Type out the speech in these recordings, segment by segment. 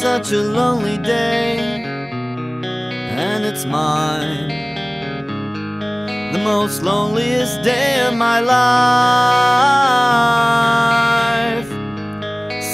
such a lonely day, and it's mine. The most loneliest day of my life.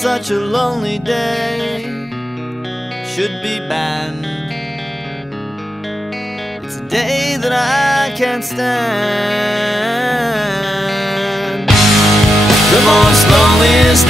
Such a lonely day should be banned. It's a day that I can't stand. The most loneliest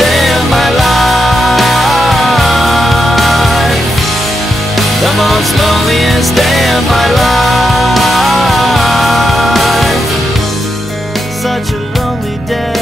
The most loneliest day of my life. Such a lonely day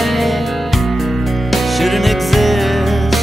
shouldn't exist.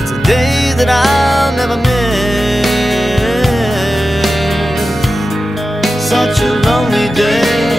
It's a day that I'll never miss. Such a lonely day,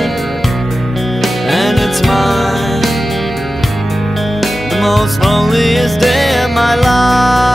and it's mine. The most loneliest day of my life.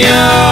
You.